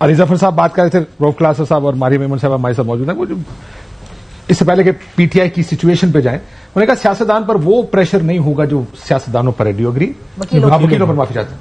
अली ज़फ़र साहब बात कर रहे थे रोफ क्लासर साहब और मारी मेमन साहब हमारे साथ मौजूद है। वो जो इससे पहले कि पीटीआई की सिचुएशन पे जाए उन्होंने कहा सियासतदान पर वो प्रेशर नहीं होगा जो सियासतदानों पर है डू अग्री वकीलों आप वकीलों पर माफ़ी चाहते हैं।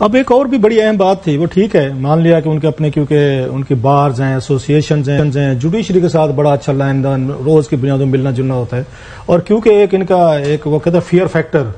अब एक और भी बड़ी अहम बात थी वो ठीक है मान लिया कि उनके अपने क्योंकि उनके बार्स हैं एसोसिएशन हैं जुडिशरी के साथ बड़ा अच्छा लाइन दान रोज की बुनियादों में मिलना जुलना होता है। और क्योंकि एक इनका एक वो कहता है फियर फैक्टर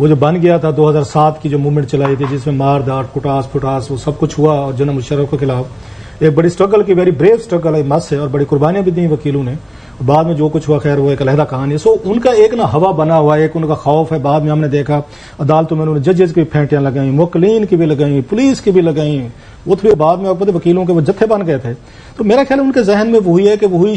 वो जो बन गया था 2007 की जो मूवमेंट चलाई थी, जिसमें मार दाट कुटास, फुटास, वो सब कुछ हुआ और जनम मुशर्रफ के खिलाफ। एक बड़ी स्ट्रगल की वेरी ब्रेव स्ट्रगल है मस है, और बड़ी कुर्बानियाँ भी दी वकीलों ने। बाद में जो कुछ हुआ, खैर, वो एक अलहदा कहानी है। सो उनका एक ना हवा बना हुआ है, एक उनका खौफ है। बाद में हमने देखा, अदालतों में उन्होंने जजेस की फेंटियाँ लगाई मुकलीन की भी लगाई, पुलिस की भी लगाई। वो फिर बाद में पता वकीलों के वो जत्थे बन गए थे। तो मेरा ख्याल उनके जहन में वही है कि वही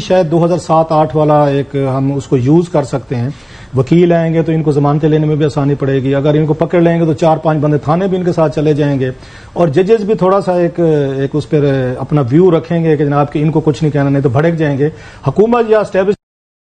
शायद 2007-8 वाला एक हम उसको यूज़ कर सकते हैं। वकील आएँगे तो इनको जमानतें लेने में भी आसानी पड़ेगी। अगर इनको पकड़ लेंगे तो चार पाँच बंदे थाने भी इनके साथ चले जाएँगे। और जजेस भी थोड़ा सा एक एक उस पर, अपना व्यू रखेंगे कि जनाब कि इनको कुछ नहीं कहना, नहीं तो भड़क जाएँगे। हुकूमत या स्टेब्लिश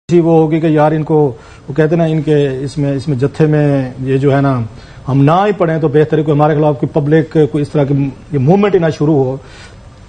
वो होगी कि यार इनको, वो कहते ना, इनके इसमें इसमें जत्थे में ये जो है ना, हम ना ही पढ़ें तो बेहतर कोई हमारे खिलाफ कोई पब्लिक कोई इस तरह की मूवमेंट ही ना शुरू हो।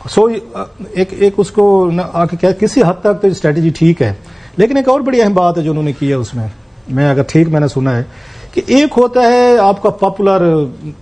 सो एक एक उसको आके क्या किसी हद तक तो स्ट्रेटेजी ठीक है। लेकिन एक और बड़ी अहम बात है जो उन्होंने की है उसमें। मैं अगर ठीक मैंने सुना है कि एक होता है आपका पॉपुलर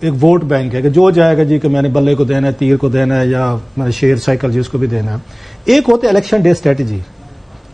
एक वोट बैंक है कि जो जाएगा जी कि मैंने बल्ले को देना है तीर को देना है या मैंने शेयर साइकिल जी उसको भी देना है। एक होता है इलेक्शन डे स्ट्रेटेजी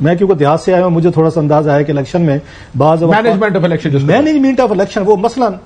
मैं क्योंकि ध्यान से आया हूँ मुझे थोड़ा सा अंदाज़ा है कि इलेक्शन में बाज management of election management of election वो मसलन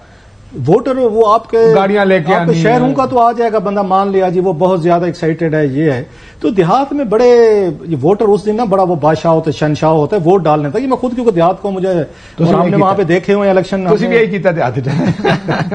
वोटर वो आपके गाड़ियाँ लेके आपके शहरों का तो आ जाएगा बंदा मान लिया जी वो बहुत ज़्यादा एक्साइटेड है ये है। तो देहात में बड़े ये वोटर उस दिन ना बड़ा वो बादशाह होते है शनशाह होता है वोट डालने तक मैं खुद क्योंकि देहात को मुझे तो हमने वहाँ पे देखे हुए इलेक्शन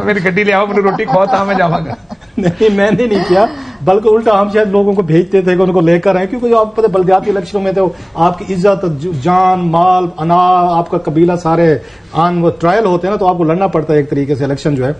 मेरी गड्डी ले आओ मेरी रोटी खाओ था मैं जावा नहीं मैंने नहीं किया। बल्कि उल्टा हम शायद लोगों को भेजते थे कि उनको लेकर आए, क्योंकि जो आप पता बलदियाती इलेक्शनों में तो आपकी इज़्ज़त जान, माल अना आपका कबीला सारे आन, वो ट्रायल होते हैं ना तो आपको लड़ना पड़ता है एक तरीके से इलेक्शन जो है।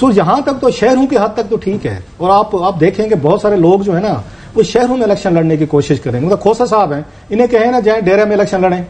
तो यहाँ तक तो शहरों के हद तक तो ठीक है, और आप आप देखेंगे बहुत सारे लोग जो है ना, वो शहरों में इलेक्शन लड़ने की कोशिश करेंगे। मतलब खोसा साहब हैं, इन्हें कहें ना, जाए डेरे में इलेक्शन लड़ें।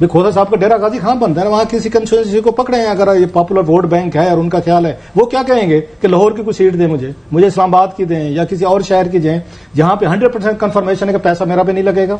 भी खोदा साहब का डेरा गाजी खां बनता है वहाँ किसी कंस्टिट्यूंसी को पकड़े हैं अगर ये पॉपुलर वोट बैंक है और उनका ख्याल है वो क्या कहेंगे कि लाहौर की कोई सीट दे मुझे मुझे इस्लामाबाद की दें या किसी और शहर की दें जहाँ पे हंड्रेड परसेंट कन्फर्मेशन है कि पैसा मेरा भी नहीं लगेगा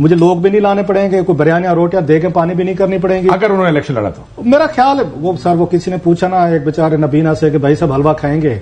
मुझे लोग भी नहीं लाने पड़ेंगे कोई बिरयानी रोटियाँ दे के पानी भी नहीं करनी पड़ेगी। अगर उन्होंने इलेक्शन लड़ा तो? मेरा ख्याल है वो सर वो किसी ने पूछा ना एक बेचारे नबीना से कि भाई सब हलवा खाएँगे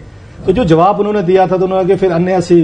तो जो जवाब उन्होंने दिया था तो उन्होंने फिर अन्य ऐसी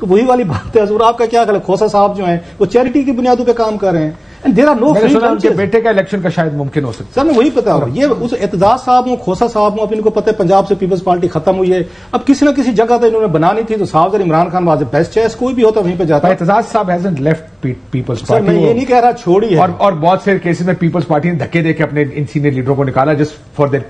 तो वही वाली बात है हजूर आपका क्या ख्याल खोसा साहब जो है वो चैरिटी की बुनियादों पर काम कर रहे हैं। एंड देर आर नो उनके बेटे का इलेक्शन का शायद मुमकिन हो सकता सर मैं वही पता हूँ। ये उस एतजाज साहब हूँ खोसा साहब हूँ अब इनको पता है पंजाब से पीपल्स पार्टी खत्म हुई है। अब किसी न किसी जगह तो इन्होंने बनानी थी तो साहब sir Imran Khan was best choice कोई भी होता वहीं पे जाता। है एतजाज साहब हैजंट लेफ़्ट पीपल्स पार्टी मैं ये नहीं कह रहा छोड़ी है। और, और बहुत से केसेस में पीपल्स पार्टी ने धक्के देकर अपने इन सीनियर लीडरों को निकाला just for their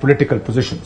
political position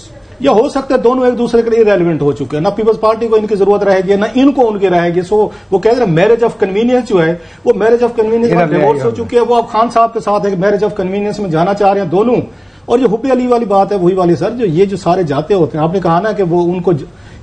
या हो सकता है दोनों एक दूसरे के लिए रेलिवेंट हो चुके हैं। ना पीपल्स पार्टी को इनकी ज़रूरत रहेगी ना इनको उनकी रहेगी। सो वो कह रहे हैं मैरिज ऑफ़ कन्वीनियंस जो है वो मैरिज ऑफ़ कन्वीनियंस डिवोर्स हो चुकी है। वो अब खान साहब के साथ है मैरिज ऑफ़ कन्वीनियंस में जाना चाह रहे हैं दोनों। और जो हुपे अली वाली बात है वही वाली सर जो ये जो सारे जाते होते हैं आपने कहा ना कि वो उनको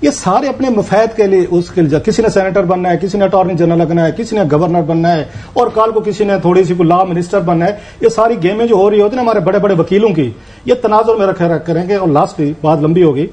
ये सारे अपने मुफैद के लिए उसके लिए, किसी ने सेनेटर बनना है, किसी ने अटॉर्नी जनरल लगना है, किसी ने गवर्नर बनना है, और कल को किसी ने थोड़ी सी को लॉ मिनिस्टर बनना है, ये सारी गेमें जो हो रही होती है हमारे बड़े बड़े वकीलों की, ये तनाजुर में रखे रख करेंगे और लास्ट बात लंबी होगी।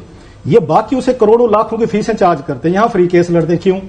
ये बाकी उसे करोड़ों, लाखों की फीसें चार्ज करते हैं, यहाँ फ्री केस लड़ते हैं, क्यों?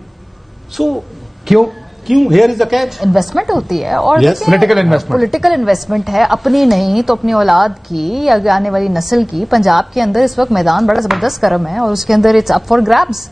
सो क्यों? क्यों? Here is a catch investment होती है और पॉलिटिकल इन्वेस्टमेंट पॉलिटिकल इन्वेस्टमेंट है। अपनी नहीं तो अपनी औलाद की या आने वाली नस्ल की। पंजाब के अंदर इस वक्त मैदान बड़ा ज़बरदस्त गर्म है और उसके अंदर it's up for grabs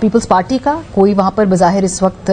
Peoples Party का। कोई वहाँ पर बाहिर इस वक्त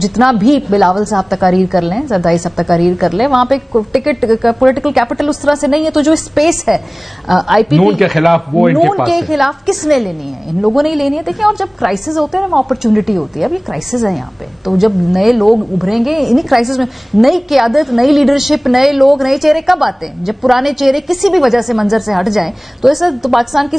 जितना भी बिलावल साहब तकारीर कर लें जरदाई साहब तकारीर कर लें वहाँ पे टिकट पोलिटिकल कैपिटल उस तरह से नहीं है तो जो स्पेस है आईपी के खिलाफ वो नून के खिलाफ किसने लेनी है? इन लोगों ने ही लेनी है। देखिए और जब क्राइसिस होते हैं ना अपॉर्चुनिटी होती है। अभी क्राइसिस है यहाँ पे। तो जब नए लोग उभरेंगे, इन्हीं क्राइसिस में नई क्यादत, नई लीडरशिप नए लोग, नए चेहरे कब आते हैं? जब पुराने चेहरे किसी भी वजह से मंजर से हट जाएँ तो ऐसा तो पाकिस्तान की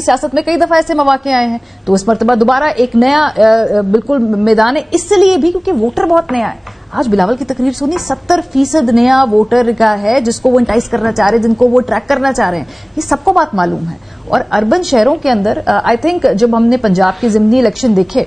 सियासत में कई दफ़ा ऐसे मौके आए हैं। तो इस मरतबा दोबारा एक नया बिल्कुल मैदान है इसलिए भी क्योंकि वोटर बहुत नया है। आज बिलावल की तकरीर सुनी, सत्तर फ़ीसद नया वोटर का है, जिसको वो इंटाइस करना चाह रहे हैं, जिनको वो ट्रैक करना चाह रहे हैं। ये सबको बात मालूम है। और अर्बन शहरों के अंदर आई थिंक जब हमने पंजाब के जिमनी इलेक्शन देखे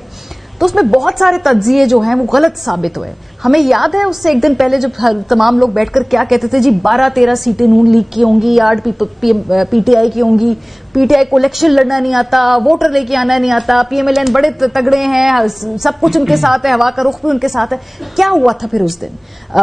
तो उसमें बहुत सारे तजिए जो हैं वो गलत साबित हुए। हमें याद है उससे एक दिन पहले जब तमाम लोग बैठकर क्या कहते थे? जी 12-13 सीटें नून लीग की होंगी आठ पीटीआई की होंगी। पीटीआई को इलेक्शन लड़ना नहीं आता वोटर लेके आना नहीं आता पीएमएलएन बड़े तगड़े हैं सब कुछ उनके साथ है हवा का रुख भी उनके साथ है। क्या हुआ था फिर उस दिन?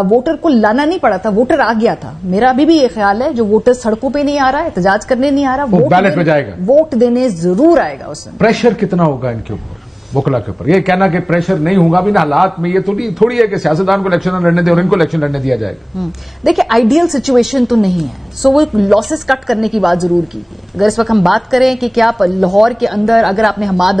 वोटर को लाना नहीं पड़ा था वोटर आ गया था। मेरा अभी भी ये ख्याल है जो वोटर सड़कों पर नहीं आ रहा है एहतजाज करने नहीं आ रहा वोट बैलेट जाएगा। वोट देने ज़रूर आएगा उसमें प्रेशर कितना होगा इनके ऊपर? वोकला के ऊपर। ये कहना कि प्रेशर नहीं होगा भी ना हालात में ये थोड़ी थोड़ी है कि सियासतदान को इलेक्शन लड़ने दे और इनको इलेक्शन लड़ने दिया जाएगा। हम्म। देखिए आइडियल सिचुएशन तो नहीं है। सो वो लॉसेस कट करने की बात ज़रूर की। अगर इस वक्त हम बात करें कि क्या आप लाहौर के अंदर अगर आपने हमाद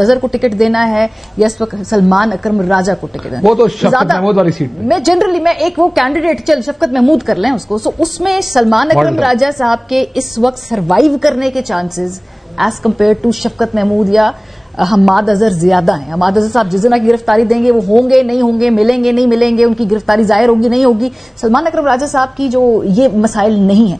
अजहर को टिकट देना है या इस वक्त सलमान अक्रम राजा को टिकट देना वो तो शफकत महमूद वाली सीट पे। मैं जनरली मैं एक वो कैंडिडेट चल शफकत महमूद कर लें उसको। सो उसमें सलमान अक्रम राजा साहब के इस वक्त सरवाइव करने के chances as compared to Shafqat Mahmood या हमाद अजहर ज़्यादा है। हमाद अजहर साहब जिस दिन की गिरफ्तारी देंगे वो होंगे नहीं होंगे मिलेंगे नहीं मिलेंगे उनकी गिरफ्तारी ज़ाहिर होगी नहीं होगी। सलमान अकरम राजा साहब की जो ये मसाइल नहीं है।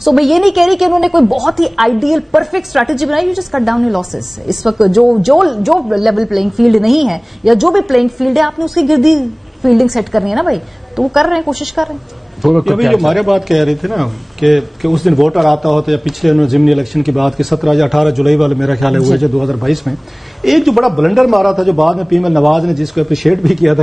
सो मैं ये नहीं कह रही कि उन्होंने कोई बहुत ही आइडियल परफेक्ट स्ट्रैटेजी बनाई you just cut down losses इस वक्त जो जो जो लेवल प्लेइंग फ़ील्ड नहीं है या जो भी प्लेइंग फ़ील्ड है आपने उसकी गिरदी फील्डिंग सेट करनी है ना भाई? तो वो कर रहे हैं कोशिश कर रहे हैं। वो अभी जो हमारे बात कह रहे थे ना कि, कि उस दिन वोटर आता होता या पिछले उन्होंने जिमनी इलेक्शन की बात की सत्रह या अठारह जुलाई वाले मेरा ख्याल है हुए थे 2022 में। एक जो बड़ा ब्लंडर मारा था जो बाद में पीएमएल नवाज़ ने, जिसको अप्रिशिएट भी किया था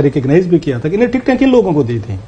रिकग्नाइज भी किया था कि इन्हें टिकटें किन लोगों को दी थी?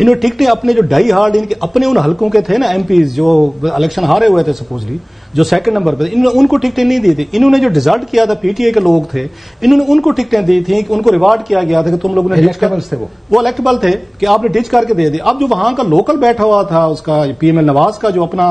इन्होंने टिकटें अपने जो डाई हार्ड इनके, अपने उन हलकों के थे ना एमपीज जो इलेक्शन हारे हुए थे सपोजली जो सेकंड नंबर पर इन्होंने उनको टिकटें नहीं दी थी इन्होंने जो डिजर्ट किया था पीटीए के लोग थे इन्होंने उनको टिकटें दी थी कि उनको रिवार्ड किया गया था कि तुम लोगों ने Electables थे वो। वो इलेक्टेबल थे कि आपने डिच करके दे दी अब जो वहाँ का लोकल बैठा हुआ था उसका पीएमएल नवाज़ का जो अपना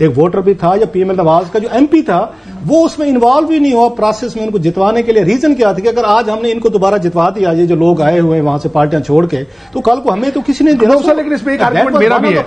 एक वोटर भी था या पीएमएल नवाज़ का जो एमपी था वो उसमें इन्वॉल्व ही नहीं हुआ प्रोसेस में उनको जितवाने के लिए रीजन क्या था कि अगर आज हमने इनको दोबारा जितवा दिया ये जो लोग आए हुए हैं वहाँ से पार्टियाँ छोड़ के तो कल को हमें तो किसी ने देना No, लेकिन इसमें एक argument मेरा भी है।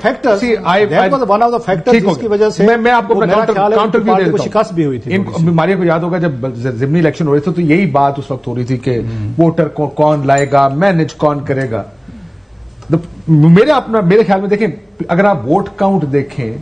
I- one of the factors जिसकी गया। वजह से मैं आपको काउंटर व्यू को। शिकस्त भी हुई थी बीमारियों को याद होगा जब जिमनी इलेक्शन हो रहे थे तो यही बात उस वक्त हो रही थी कि वोटर को कौन लाएगा मैनेज कौन करेगा। मेरे अपना मेरे ख्याल में देखें अगर आप वोट काउंट देखें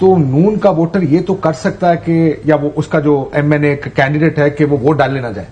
तो नून का वोटर ये तो कर सकता है कि या वो उसका जो एमएनए कैंडिडेट है कि वो वोट डाल लेना जाए।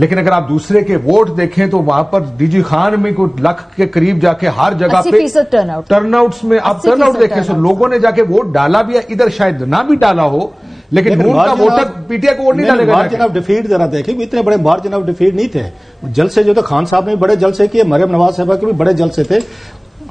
लेकिन अगर आप दूसरे के वोट देखें तो वहाँ पर डीजी खान में कोई लाख के करीब जाके हर जगह 80% पे turnout। टर्नआउट्स में आप 80% टर्नआउट देखें सो turnout। लोगों ने जाके वोट डाला भी है इधर शायद ना भी डाला हो लेकिन नून का वोटर पीटीआई को वोट नहीं डालेगा मार्जिन ऑफ़ डिफीट जरा देखें इतने बड़े मार्जिन ऑफ़ डिफीट नहीं थे जलसे जो थे खान साहब ने भी बड़े जलसे किए मरियम नवाज़ साहबा के भी बड़े जलसे थे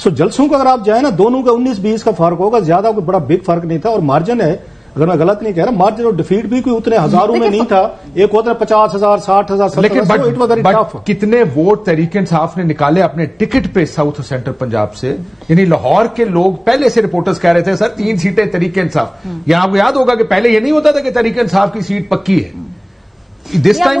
सो जलसों को अगर आप जाए ना दोनों का उन्नीस बीस का फ़र्क होगा ज़्यादा कोई बड़ा बिग फ़र्क नहीं था और मार्जिन है अगर मैं गलत नहीं कह रहा मार्जिन ऑफ़ डिफीट भी कोई उतने हज़ारों में नहीं था। एक होता है पचास हज़ार साठ हज़ार लेकिन but it very but tough कितने वोट तरीके इंसाफ ने निकाले अपने टिकट पे साउथ सेंट्रल पंजाब से? यानी लाहौर के लोग पहले से रिपोर्टर्स कह रहे थे सर तीन सीटें तरीके इंसाफ। यहाँ आपको याद होगा कि पहले ये नहीं होता था कि तरीके इंसाफ की सीट पक्की है। दिस टाइम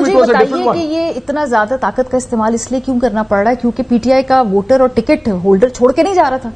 मुझे इट वॉज़ अ डिफरेंट कि ये इतना ज़्यादा ताकत का इस्तेमाल इसलिए क्यों करना पड़ रहा है? क्योंकि पीटीआई का वोटर और टिकट होल्डर छोड़ के नहीं जा रहा था।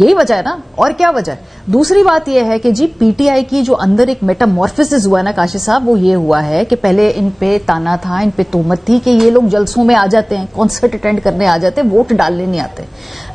यही वजह है ना? और क्या वजह दूसरी बात यह है कि जी पीटीआई की जो अंदर एक मेटामॉर्फिस हुआ ना काशी साहब, वो ये हुआ है कि पहले इन पे ताना था, इन पे तोमत थी कि ये लोग जलसों में आ जाते हैं कॉन्सर्ट अटेंड करने आ जाते हैं वोट डालने नहीं आते।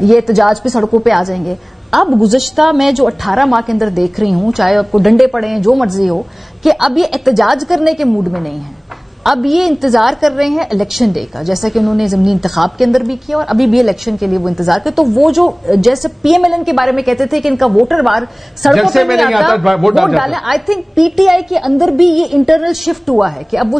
ये एहतजाज पे सड़कों पे आ जाएँगे। अब गुजश्ता मैं जो 18 माह के अंदर देख रही हूँ, चाहे आपको डंडे पड़े हैं, जो मर्ज़ी हो, कि अब ये एहतजाज करने के मूड में नहीं है। अब ये इंतज़ार कर रहे हैं इलेक्शन डे का जैसा कि उन्होंने जमनी इंतखाब के अंदर भी किया और अभी भी इलेक्शन के लिए वो इंतज़ार कर तो वो जो जैसे पीएमएलएन के बारे में कहते थे कि इनका वोटर बार सड़कों जलसे पे में नहीं आता वोट डाल। आई थिंक पीटीआई के अंदर भी ये इंटरनल शिफ्ट हुआ है कि अब वो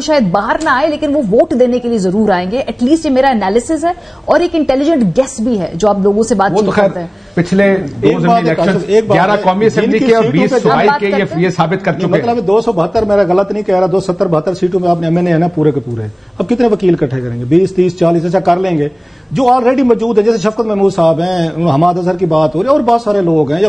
शायद बाहर ना आए लेकिन वो वोट देने के लिए ज़रूर आएँगे। एटलीस्ट ये मेरा एनालिसिस है और एक इंटेलिजेंट गेस भी है जो आप लोगों से बातचीत तो करते हैं। पिछले दो इलेक्शन ग्यारह कौमी असेंबली के और बीस सुबाई के ये ये साबित कर चुके हैं। मतलब दो सौ बहत्तर मेरा गलत नहीं कह रहा दो सत्तर बहत्तर सीटों में आपने एमएनए है ना पूरे के पूरे। अब कितने वकील इकट्ठे करेंगे? बीस तीस चालीस ऐसा कर लेंगे। जो ऑलरेडी मौजूद है जैसे शफकत महमूद साहब हैं हमाद अजहर की बात हो रही है और बहुत सारे लोग हैं या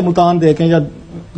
मुल्तान देखें या,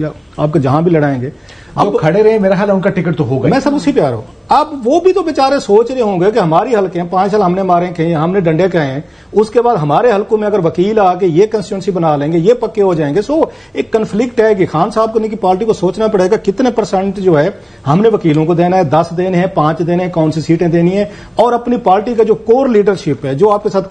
या आपके जहाँ भी लड़ाएँगे। अब खड़े रहे मेरा ख्याल उनका टिकट तो होगा। मैं सब उसी पे आ रहा हूँ। अब वो भी तो बेचारे सोच रहे होंगे कि हमारी हल्के हैं पाँच साल हमने मारे कहीं हमने डंडे कहे हैं। उसके बाद हमारे हल्कों में अगर वकील आके ये कंस्टिट्यूंसी बना लेंगे ये पक्के हो जाएँगे। सो एक कन्फ्लिक्ट है कि खान साहब को नहीं की पार्टी को सोचना पड़ेगा कितने परसेंट जो है हमने वकीलों को देना है। दस देने हैं पाँच देने हैं कौन सी सीटें देनी है? और अपनी पार्टी का जो कोर लीडरशिप है जो आपके साथ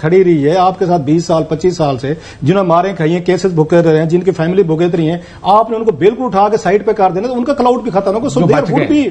खड़ी रही है आपके साथ बीस साल पच्चीस साल से जिन्होंने मारे खाई हैं केसेस भुगत रहे हैं जिनकी फैमिली भुगत रही है आपने उनको बिल्कुल उठा के साइड पे कर देना तो उनका क्लाउड वुड भी खत्म होगा so there would be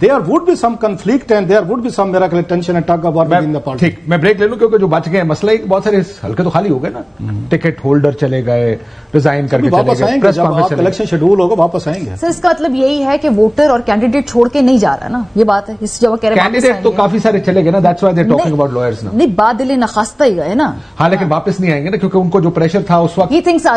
there would be some conflict and there would be some मेरा tension and tug of war मैं- इन द पार्टी ठीक मैं ब्रेक ले लूँ क्योंकि जो बच गए मसला ही बहुत सारे हल्के तो खाली हो गए ना। टिकट होल्डर चले गए रिजाइन करके चले वापस आएँगे प्रेस जब कॉन्फ्रेंस आपका इलेक्शन शेड्यूल होगा वापस आएँगे। सर इसका मतलब यही है कि वोटर और कैंडिडेट छोड़ के नहीं जा रहा ना। ये बात है इस जब कह रहे हैं कैंडिडेट तो काफ़ी सारे चले गए ना that's why they talking about lawyers ना। नहीं बात दिल्ली नखास्ता ही गए ना। हाँ लेकिन वापस नहीं आएँगे ना क्योंकि उनको जो प्रेशर था उस वक्त ही थिंग्स आ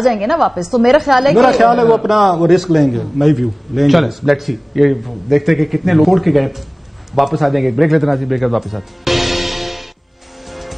जाएँगे ना वापस। तो मेरा ख्याल है मेरा ख्याल है वो अपना वो रिस्क लेंगे माई व्यू लेंगे चलो लेट्स सी ये देखते हैं कि कितने लोग छोड़ के गए, वापस आ जाएँगे। ब्रेक लेते नाजी ब्रेक वापस आते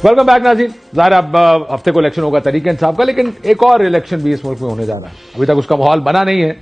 वेलकम बैक नाजीन ज़ाहिर अब हफ़्ते को इलेक्शन होगा तरीके इंसाफ का, लेकिन एक और इलेक्शन भी इस मुल्क में होने जा रहा है। अभी तक उसका माहौल बना नहीं है।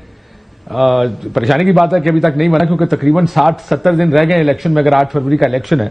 परेशानी की बात है कि अभी तक नहीं बना, क्योंकि तकरीबन साठ सत्तर दिन रह गए इलेक्शन में, अगर आठ फरवरी का इलेक्शन है।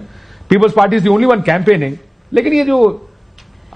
Peoples Party is the only one campaigning लेकिन ये जो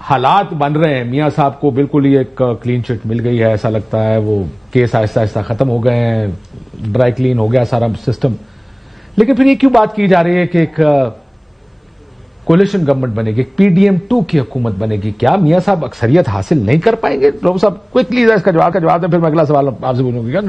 हालात बन रहे हैं, मियाँ साहब को बिल्कुल ही एक क्लीन चिट मिल गई है, ऐसा लगता है, वो केस आहिस्ता आहिस्ता खत्म हो गए हैं। ड्राई क्लीन हो गया सारा सिस्टम लेकिन फिर ये क्यों बात की जा रही है कि एक कोलिशन गवर्नमेंट बनेगी पीडीएम टू की हुकूमत बनेगी? क्या मियाँ साहब अक्सरियत हासिल नहीं कर पाएँगे? डॉक्टर साहब क्विकली इसका जवाब का जवाब दें, फिर मैं अगला सवाल आपसे पूछूँगी। क्या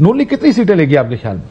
नून लीग कितनी सीटें लेगी आपके ख्याल में?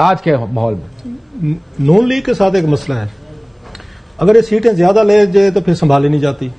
आज के माहौल में। नून लीग के साथ एक मसला है। अगर ये सीटें ज़्यादा ले जाए तो फिर संभाली नहीं जाती।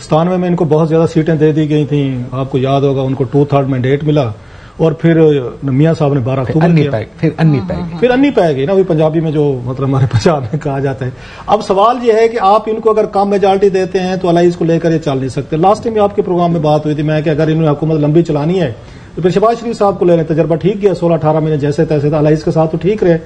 सतानवे में इनको बहुत ज़्यादा सीटें दे दी गई थी। आपको याद होगा, उनको टू थर्ड मैंडेट मिला। और फिर मियाँ साहब ने बारह अक्टूबर अन्नी फिर अन्नी पाएगी फिर अन्नी पाएगी ना वही पंजाबी में जो मतलब हमारे पंजाब में कहा जाता है। अब सवाल ये है कि आप इनको अगर कम मेजॉरिटी देते हैं तो अलाइज को लेकर ये चल नहीं सकते। लास्ट टाइम आपके प्रोग्राम में बात हुई थी मैं कि अगर इन्होंने हुकूमत लंबी चलानी है तो फिर शबाज शरीफ साहब को ले लें तजर्बा ठीक गया सोलह अठारह महीने जैसे तैसे था अलाइज के साथ तो ठीक रहे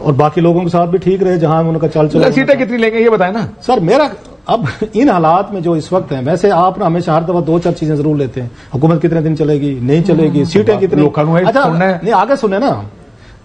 और बाकी लोगों के साथ भी ठीक रहे जहाँ उनका चल चल। सीटें कितनी लेंगे ये बताए ना। सर मेरा अब इन हालात में जो इस वक्त है वैसे आप ना हमेशा हर दफ़ा दो चार चीज़ें ज़रूर लेते हैं। हुकूमत कितने दिन चलेगी नहीं चलेगी सीटें कितनी अच्छा नहीं आगे सुने ना।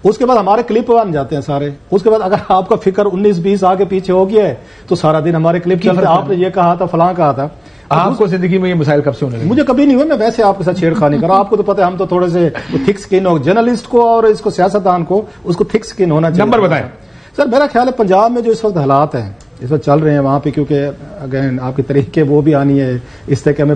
उसके बाद हमारे क्लिप बन जाते हैं सारे। उसके बाद अगर आपका फ़िक्र 19 20 आगे पीछे हो गया है तो सारा दिन हमारे क्लिप चलते फ़र्क आपने ये कहा था फलां कहा था। आपको ज़िंदगी में ये मसाइल कब से होने लगे? मुझे कभी नहीं हुआ मैं वैसे आपके साथ छेड़खानी करा आपको तो पता है हम तो थोड़े से थिक स्किन हो जर्नलिस्ट को और इसको सियासतदान को उसको थिक स्किन होना चाहिए। नंबर बताएँ। सर मेरा ख्याल है पंजाब में जो इस वक्त हालात हैं इस वक्त चल रहे हैं वहाँ पे, क्योंकि अगेन आपके तरीके वो भी आनी है, इस तरह के हमें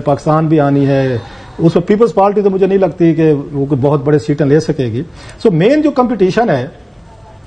पाकिस्तान भी आनी है। उसमें पीपल्स पार्टी तो मुझे नहीं लगती कि वो बहुत बड़े सीटें ले सकेगी। सो मेन जो कंपटीशन है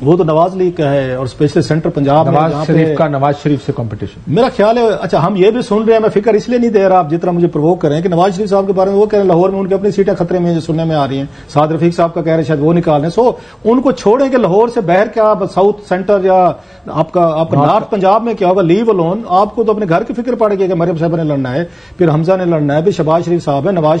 वो तो नवाज़ लीग का है और स्पेशली सेंटर पंजाब नवाज़ शरीफ का नवाज़ शरीफ से कंपटीशन मेरा ख्याल है अच्छा हम ये भी सुन रहे हैं मैं फ़िक्र इसलिए नहीं दे रहा आप जितना मुझे प्रवोक करें कि नवाज़ शरीफ साहब के बारे में वो कह रहे हैं लाहौर में उनकी अपनी सीटें खतरे में जो सुनने में आ रही हैं। साद रफीक साहब का कह रहे हैं शायद वो निकाल रहे हैं। सो उनको छोड़ें कि लाहौर से बहर क्या साउथ सेंटर या आपका आपका नॉर्थ पंजाब में क्या होगा? लीव अलोन आपको तो अपने घर की फ़िक्र पड़ेगी कि मरियम साहब ने लड़ना है फिर हमजा ने लड़ना है फिर शबाज शरीफ साहब है नवाज़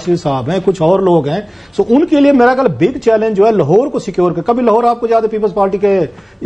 शरीफ साहब हैं कुछ और लोग हैं। सो उनके लिए मेरा ख्याल बिग चैलेंज जो है लाहौर को सिक्योर कर कभी लाहौर आपको ज़्यादा पीपल्स पार्टी के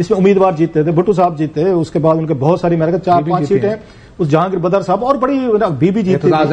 इसमें उम्मीदवार जीतते थे भुट्टू साहब जीते उसके बाद उनके बहुत सारी मेरे चार पाँच जीती सीटें उस जहांगीर बदर साहब और बड़ी बीबी एतजाज।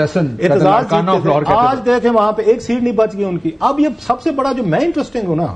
कहते आज देखें वहाँ पे एक सीट नहीं बच गई उनकी। अब ये सबसे बड़ा जो मैं इंटरेस्टिंग हूँ ना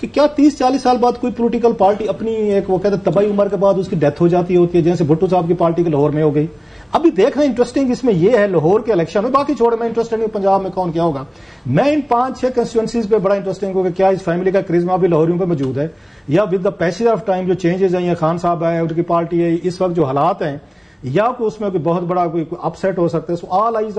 कि क्या 30-40 साल बाद कोई पॉलिटिकल पार्टी अपनी एक वो कहते तबाही उम्र के बाद उसकी डेथ हो जाती होती है जैसे भुट्टो साहब की पार्टी के लाहौर में हो गई। अभी देखना इंटरेस्टिंग इसमें ये है लाहौर के इलेक्शन में। बाकी छोड़े मैं इंटरेस्टेड नहीं पंजाब में कौन क्या होगा। मैं इन पाँच छह कंस्टिट्यूंसीज पे बड़ा इंटरेस्टिंग होगा क्या इस फैमिली का क्रिज्मा भी लाहौरियों पे मौजूद है। या with the passage of time जो चेंजेस हैं या खान साहब आए उनकी पार्टी है इस वक्त जो हालात हैं या को उसमें कोई बहुत बड़ा कोई अपसेट हो सकता है so all eyes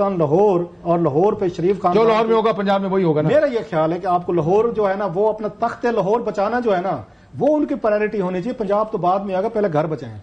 on Lahore और लाहौर पे शरीफ खान जो लाहौर में होगा पंजाब में वही होगा ना। मेरा ये ख्याल है कि आपको लाहौर जो है ना वो अपना तख्त लाहौर बचाना जो है ना वो उनकी प्रायोरिटी होनी चाहिए। पंजाब तो बाद में आएगा पहले घर बचाएँ।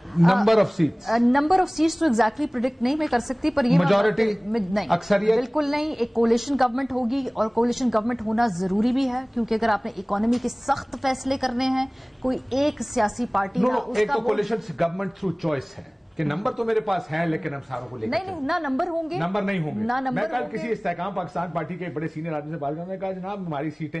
Number of seat number of seats तो एग्जैक्टली प्रिडिक्ट नहीं मैं कर सकती पर ये Majority? मैं- नहीं। अक्सरियत? बिल्कुल नहीं एक कोलिशन गवर्नमेंट होगी और कोलिशन गवर्नमेंट होना ज़रूरी भी है क्योंकि अगर आपने इकोनॉमी के सख्त फैसले करने हैं कोई एक सियासी पार्टी नो ना नो एक तो कोलिशन गवर्नमेंट थ्रू चॉइस है कि नंबर तो मेरे पास है लेकिन हम सारों को लेकर नहीं नहीं ना नंबर होंगे। नंबर नहीं होंगे। ना नंबर मैं कल किसी इस्तेकाम पाकिस्तान पार्टी के एक बड़े सीनियर आदमी से बात करने कहा जनाब हमारी सीटें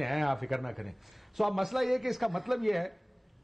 हैं आप फ़िक्र ना करें। सो अब मसला ये कि इसका मतलब ये है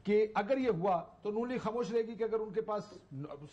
कि अगर ये हुआ तो नून लीग खामोश रहेगी कि अगर उनके पास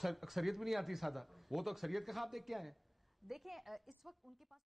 अक्सरियत भी नहीं आती सादा। वो तो अक्सरियत का खाब देख के आए देखें इस वक्त उनके पास